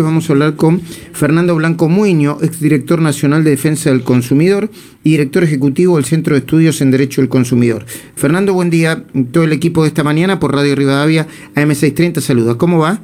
Vamos a hablar con Fernando Blanco Muño, exdirector nacional de Defensa del Consumidor y director ejecutivo del Centro de Estudios en Derecho del Consumidor. Fernando, buen día. Todo el equipo de esta mañana por Radio Rivadavia AM630 saluda. ¿Cómo va?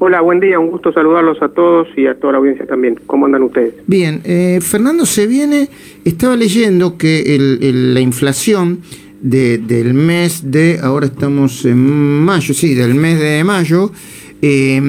Hola, buen día. Un gusto saludarlos a todos y a toda la audiencia también. ¿Cómo andan ustedes? Bien. Eh, Fernando, se viene, estaba leyendo que la inflación del mes de, ahora estamos en mayo, sí, del mes de mayo, eh,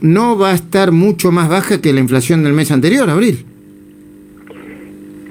no va a estar mucho más baja que la inflación del mes anterior, abril.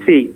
Sí,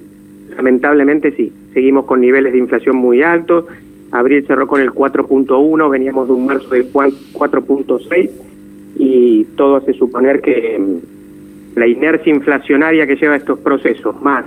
lamentablemente sí. Seguimos con niveles de inflación muy altos. Abril cerró con el 4.1, veníamos de un marzo de 4.6 y todo hace suponer que mm, la inercia inflacionaria que lleva estos procesos, más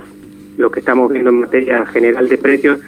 lo que estamos viendo en materia general de precios,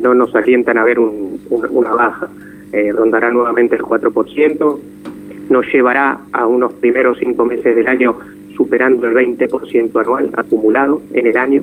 no nos alientan a ver una baja. Eh, rondará nuevamente el 4%, nos llevará a unos primeros cinco meses del año superando el 20% anual acumulado en el año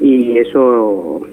y eso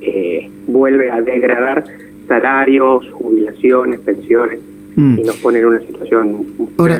eh, vuelve a degradar salarios, jubilaciones, pensiones mm. y nos pone en una situación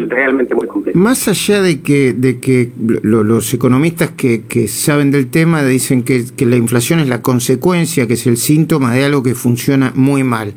realmente muy compleja. Más allá de que, de que los economistas que, que, saben del tema dicen que, que la inflación es la consecuencia, que es el síntoma de algo que funciona muy mal.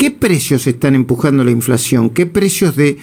¿Qué precios están empujando la inflación? ¿Qué precios de...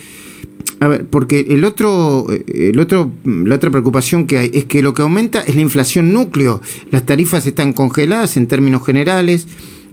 A ver, porque el otro, el otro, la otra preocupación que hay es que lo que aumenta es la inflación núcleo. Las tarifas están congeladas en términos generales,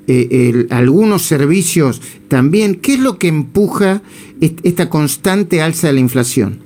eh, algunos servicios también. ¿Qué es lo que empuja esta constante alza de la inflación?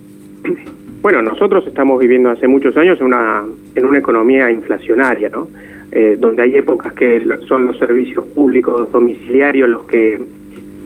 Bueno, nosotros estamos viviendo hace muchos años en una, en una economía inflacionaria, ¿no? Eh, donde hay épocas que son los servicios públicos domiciliarios los que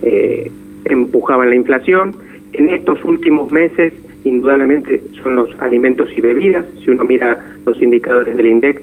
eh, empujaban la inflación. En estos últimos meses, indudablemente, son los alimentos y bebidas. Si uno mira los indicadores del INDEC,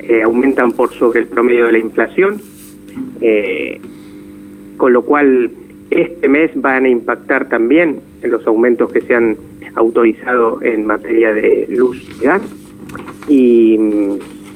eh, aumentan por sobre el promedio de la inflación, con lo cual este mes van a impactar también en los aumentos que se han autorizado en materia de luz y gas. Y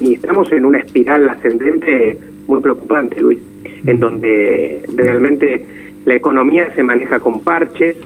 y estamos en una espiral ascendente muy preocupante, Luis, en donde realmente la economía se maneja con parches,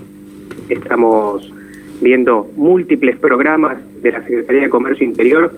estamos viendo múltiples programas de la Secretaría de Comercio Interior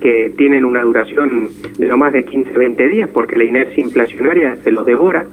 que tienen una duración de no más de 15, 20 días, porque la inercia inflacionaria se los devora.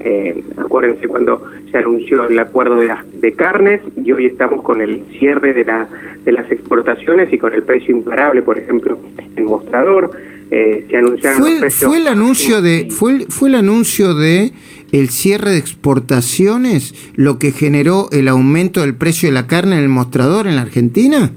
Eh, acuérdense cuando se anunció el acuerdo de, de carnes y hoy estamos con el cierre de, la, de las exportaciones y con el precio imparable, por ejemplo, en mostrador. Eh, se anunciaron fue, fue el anuncio de fue fue el anuncio de el cierre de exportaciones lo que generó el aumento del precio de la carne en el mostrador en la Argentina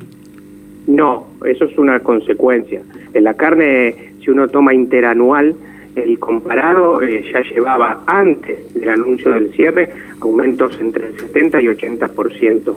no eso es una consecuencia. En la carne si uno toma interanual el comparado eh, ya llevaba antes del anuncio del cierre aumentos entre el 70 y 80%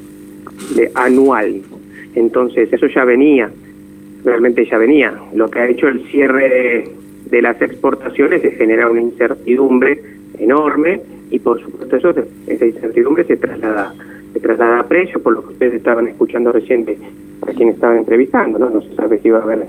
de anual. Entonces, eso ya venía, realmente ya venía. Lo que ha hecho el cierre de, las exportaciones es generar una incertidumbre enorme y por supuesto eso esa incertidumbre se traslada se traslada a precio por lo que ustedes estaban escuchando reciente a quien estaban entrevistando no no se sabe si iba a haber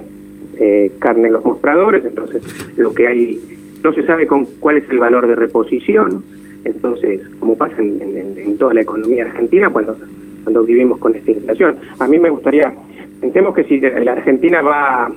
eh, carne en los mostradores, entonces lo que hay, no se sabe con cuál es el valor de reposición, entonces, como pasa en, toda la economía argentina cuando, cuando vivimos con esta inflación. A mí me gustaría, pensemos que si la Argentina va,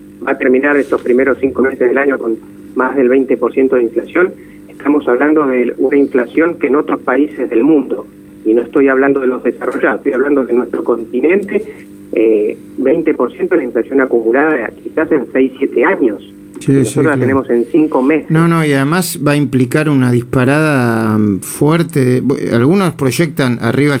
va a terminar estos primeros cinco meses del año con más del 20% de inflación, estamos hablando de una inflación que en otros países del mundo, y no estoy hablando de los desarrollados, estoy hablando de nuestro continente eh, 20% de la inflación acumulada quizás en 6, 7 años. Nosotros la tenemos en 5 meses. No, no, y además va a implicar una disparada mm, fuerte. Algunos proyectan arriba al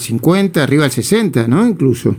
50, arriba al 60, ¿no? Incluso.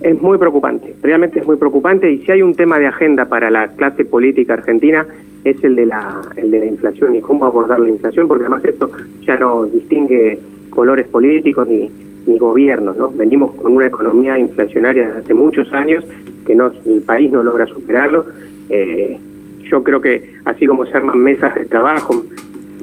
Es muy preocupante, realmente es muy preocupante. Y si hay un tema de agenda para la clase política argentina, es el de la, el de la inflación y cómo abordar la inflación, porque además esto ya no distingue colores políticos ni, ni gobiernos, ¿no? Venimos con una economía inflacionaria desde hace muchos años que no, el país no logra superarlo. Eh, yo creo que así como se arman mesas de trabajo,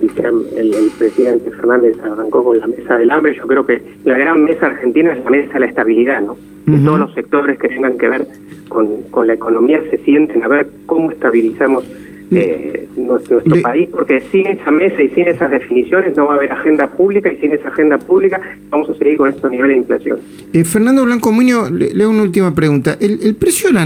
y el, el, presidente Fernández arrancó con la mesa del hambre, yo creo que la gran mesa argentina es la mesa de la estabilidad, ¿no? Que todos los sectores que tengan que ver con, con la economía se sienten a ver cómo estabilizamos eh, nuestro, país, porque sin esa mesa y sin esas definiciones no va a haber agenda pública y sin esa agenda pública vamos a seguir con estos niveles de inflación. Eh, Fernando Blanco Muñoz, le, leo una última pregunta. El, precio de la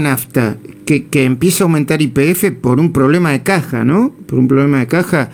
nafta, que, que empieza a aumentar IPF por un problema de caja, ¿no? Por un problema de caja,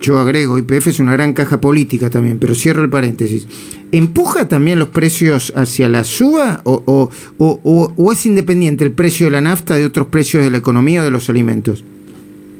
yo agrego, IPF es una gran caja política también, pero cierro el paréntesis. ¿Empuja también los precios hacia la suba o, o, o, o es independiente el precio de la nafta de otros precios de la economía o de los alimentos?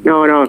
No, no.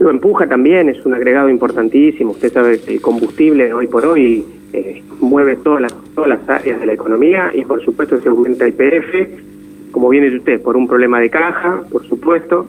Lo empuja también, es un agregado importantísimo. Usted sabe que el combustible hoy por hoy eh, mueve todas las, todas las áreas de la economía y por supuesto se aumenta IPF, como viene de usted, por un problema de caja, por supuesto,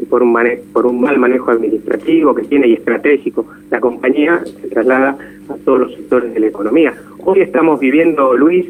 y por un, por un mal manejo administrativo que tiene y estratégico la compañía, se traslada a todos los sectores de la economía. Hoy estamos viviendo, Luis,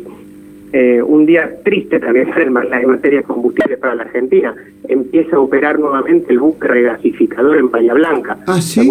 eh, un día triste también en materia de combustible para la Argentina. Empieza a operar nuevamente el buque regasificador en Bahía Blanca. ¿Ah, sí?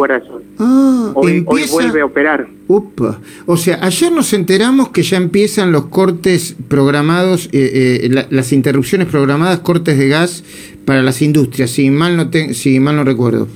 Ah, hoy, vuelve a operar. Upa. O sea, ayer nos enteramos que ya empiezan los cortes programados, eh, eh, las interrupciones programadas, cortes de gas para las industrias, si mal no, si mal no recuerdo.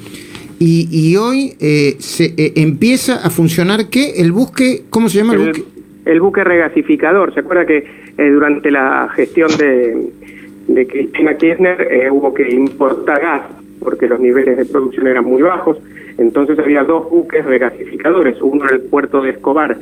Y, y hoy se empieza a funcionar, ¿qué? El buque, ¿cómo se llama el buque? el buque regasificador. ¿Se acuerda que eh, durante la gestión de, Cristina Kirchner eh, hubo que importar gas porque los niveles de producción eran muy bajos? Entonces había dos buques regasificadores, uno en el puerto de Escobar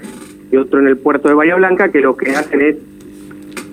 y otro en el puerto de Bahía Blanca, que lo que hacen es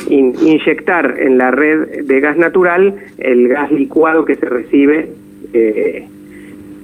inyectar en la red de gas natural el gas licuado que se recibe. Eh,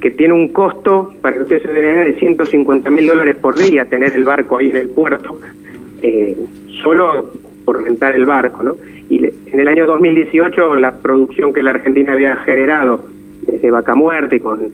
que tiene un costo, para que ustedes se den de 150 mil dólares por día tener el barco ahí en el puerto, eh, solo por rentar el barco, ¿no? Y en el año 2018 la producción que la Argentina había generado desde Vaca Muerte con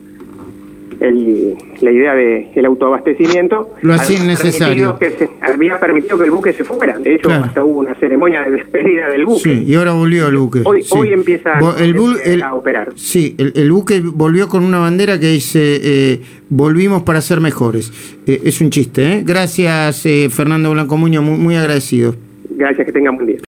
el, la idea del el autoabastecimiento. Lo hacía necesario. Que se, había permitido que el buque se fuera. De hecho, hasta hubo una ceremonia de despedida del buque. Sí, y ahora volvió el buque. Hoy, hoy empieza a operar. Sí, el, buque volvió con una bandera que dice: eh, Volvimos para ser mejores. Eh, es un chiste, ¿eh? Gracias, eh, Fernando Blanco Muñoz, muy, muy agradecido. Gracias, que tengan buen día.